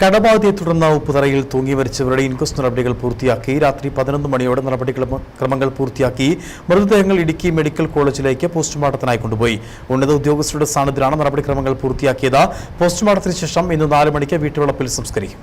കടബാധയെ തുടർന്ന് ഉപ്പുതറയിൽ തൂങ്ങി മരിച്ചവരുടെ ഇൻക്വസ്റ്റ് നടപടികൾ പൂർത്തിയാക്കി. രാത്രി പതിനൊന്ന് മണിയോടെ നടപടികൾ ക്രമങ്ങൾ പൂർത്തിയാക്കി. മൃതദേഹങ്ങൾ ഇടുക്കി മെഡിക്കൽ കോളേജിലേക്ക് പോസ്റ്റ്മോർട്ടത്തിനായി കൊണ്ടുപോയി. ഉന്നത ഉദ്യോഗസ്ഥരുടെ സാന്നിധ്യത്തിലാണ് നടപടിക്രമങ്ങൾ പൂർത്തിയാക്കിയത്. പോസ്റ്റ്മോർട്ടത്തിന് ശേഷം ഇന്ന് നാല് മണിക്ക് വീട്ടുവളപ്പിൽ സംസ്കരിക്കും.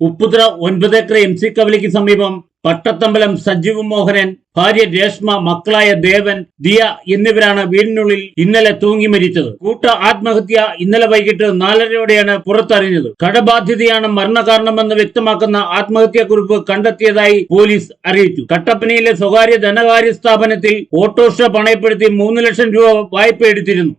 ഉപ്പുതറ ഒൻപത് ഏക്കർ എം സി കവലയ്ക്ക് സമീപം പട്ടത്തമ്പലം സജീവ് മോഹനൻ ഭാര്യ രേഷ്മ മക്കളായ ദേവൻ ദിയ എന്നിവരാണ് വീടിനുള്ളിൽ ഇന്നലെ തൂങ്ങി മരിച്ചത്. കൂട്ട ആത്മഹത്യ ഇന്നലെ വൈകിട്ട് നാലരയോടെയാണ് പുറത്തറിഞ്ഞത്. കടബാധ്യതയാണ് മരണകാരണമെന്ന് വ്യക്തമാക്കുന്ന ആത്മഹത്യാക്കുറിപ്പ് കണ്ടെത്തിയതായി പോലീസ് അറിയിച്ചു. കട്ടപ്പനയിലെ സ്വകാര്യ ധനകാര്യ സ്ഥാപനത്തിൽ ഓട്ടോറിക്ഷ പണയപ്പെടുത്തി മൂന്ന് ലക്ഷം രൂപ വായ്പ എടുത്തിരുന്നു.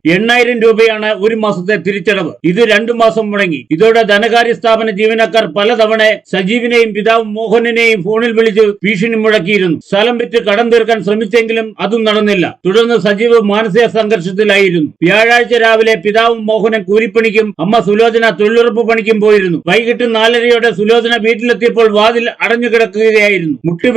എണ്ണായിരം രൂപയാണ് ഒരു മാസത്തെ തിരിച്ചടവ്. ഇത് രണ്ടു മാസം മുടങ്ങി. ഇതോടെ ധനകാര്യ സ്ഥാപന ജീവനക്കാർ പലതവണ സജീവിനെയും പിതാവ് മോഹനനെയും ഫോണിൽ വിളിച്ച് ഭീഷണി മുഴക്കിയിരുന്നു. സ്ഥലം വിറ്റ് കടം തീർക്കാൻ ശ്രമിച്ചെങ്കിലും അതും നടന്നില്ല. തുടർന്ന് സജീവ് മാനസിക സംഘർഷത്തിലായിരുന്നു. വ്യാഴാഴ്ച രാവിലെ പിതാവും മോഹനൻ കൂലിപ്പണിക്കും അമ്മ സുലോചന തൊഴിലുറപ്പ് പണിക്കും പോയിരുന്നു. വൈകിട്ട് നാലരയോടെ സുലോചന വീട്ടിലെത്തിയപ്പോൾ വാതിൽ അടഞ്ഞു കിടക്കുകയായിരുന്നു. മുട്ടി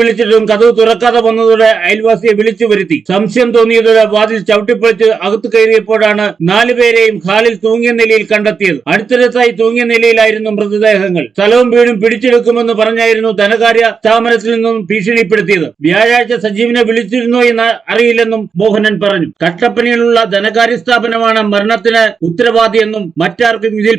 വിളിച്ചിട്ടും കഥവ് തുറക്കാതെ വന്നതോടെ അയൽവാസിയെ വിളിച്ചു വരുത്തി. സംശയം തോന്നിയതോടെ വാതിൽ ചവിട്ടിപ്പൊളിച്ച് അകത്തു കയറിയപ്പോഴാണ് നാലുപേരെയും ഹാളിൽ തൂങ്ങിയ നിലയിൽ കണ്ടെത്തിയത്. അടുത്തിടത്തായി തൂങ്ങിയ നിലയിലായിരുന്നു മൃതദേഹങ്ങൾ. സ്ഥലവും വീടും പിടിച്ചെടുക്കുമെന്ന് പറഞ്ഞായിരുന്നു ധനകാര്യ സ്ഥാപനത്തിൽ നിന്നും ഭീഷണിപ്പെടുത്തിയത്. വ്യാഴാഴ്ച സജീവിനെ വിളിച്ചിരുന്നോ എന്ന് അറിയില്ലെന്നും മോഹനൻ പറഞ്ഞു. കട്ടപ്പനയിലുള്ള ധനകാര്യ സ്ഥാപനമാണ് മരണത്തിന് ഉത്തരവാദിയെന്നും മറ്റാർക്കും ഇതിൽ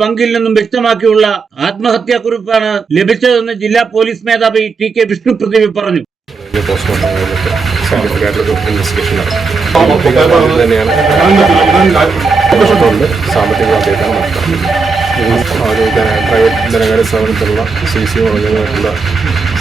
പങ്കില്ലെന്നും വ്യക്തമാക്കിയുള്ള ആത്മഹത്യാക്കുറിപ്പാണ് ലഭിച്ചതെന്ന് ജില്ലാ പോലീസ് മേധാവി ടി കെ വിഷ്ണുപ്രദീപ് പറഞ്ഞു.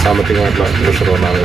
സാമ്പത്തികമായിട്ടുള്ള പ്രഷർ വന്നാൽ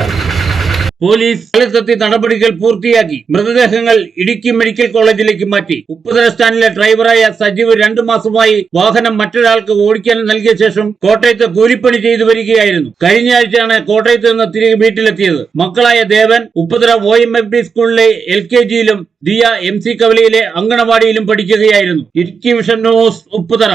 പോലീസ് സ്ഥലത്തെത്തി നടപടികൾ പൂർത്തിയാക്കി. മൃതദേഹങ്ങൾ ഇടുക്കി മെഡിക്കൽ കോളേജിലേക്ക് മാറ്റി. ഉപ്പുതല സ്റ്റാൻഡിലെ ഡ്രൈവറായ സജീവ് രണ്ടു മാസമായി വാഹനം മറ്റൊരാൾക്ക് ഓടിക്കാൻ നൽകിയ ശേഷം കോട്ടയത്ത് കൂലിപ്പണി ചെയ്തു വരികയായിരുന്നു. കഴിഞ്ഞ ആഴ്ചയാണ് കോട്ടയത്ത് നിന്ന് തിരികെ വീട്ടിലെത്തിയത്. മക്കളായ ദേവൻ ഉപ്പുതല ഒ എം സ്കൂളിലെ എൽ കെ ജിയിലും ദിയ എം സി കവലയിലെ അങ്കണവാടിയിലും പഠിക്കുകയായിരുന്നു. Idukki vision news Upputhara